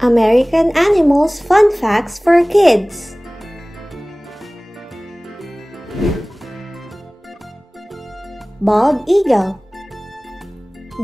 American Animals Fun Facts for Kids. Bald Eagle.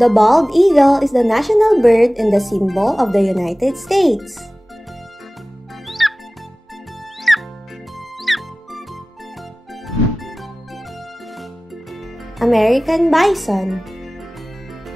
The bald eagle is the national bird and the symbol of the United States. American Bison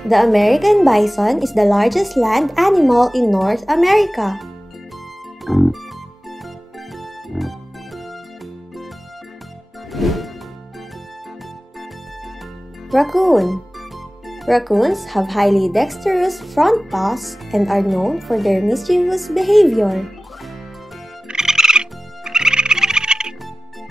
The American bison is the largest land animal in North America. Raccoon Raccoons have highly dexterous front paws and are known for their mischievous behavior.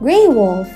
Gray wolf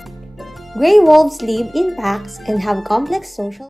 Gray wolves live in packs and have complex social